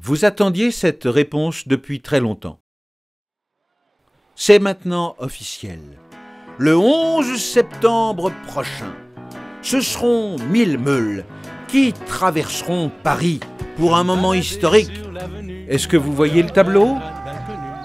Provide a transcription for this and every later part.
Vous attendiez cette réponse depuis très longtemps. C'est maintenant officiel. Le 11 septembre prochain, ce seront mille meules qui traverseront Paris pour un moment historique. Est-ce que vous voyez le tableau?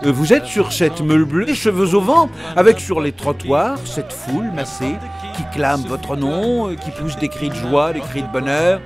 Vous êtes sur cette meule bleue, cheveux au vent, avec sur les trottoirs cette foule massée qui clame votre nom, euh, qui pousse des cris de joie, des cris de bonheur.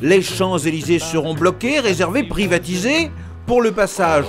Les Champs-Élysées seront bloqués, réservés, privatisés pour le passage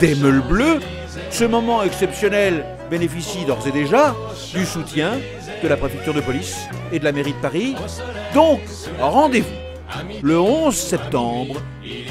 des meules bleues. Ce moment exceptionnel bénéficie d'ores et déjà du soutien de la préfecture de police et de la mairie de Paris. Donc, rendez-vous le 11 septembre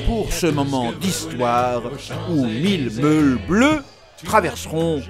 pour ce moment d'histoire où mille meules bleues traverseront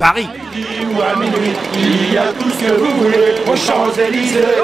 Paris. Il y a tout ce que vous voulez aux Champs-Élysées.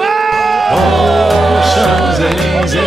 Aux Champs-Élysées.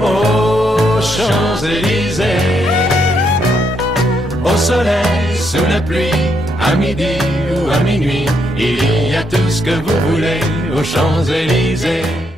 Aux Champs-Élysées. Au soleil, sous la pluie, à midi ou à minuit, il y a tout ce que vous voulez aux Champs-Élysées.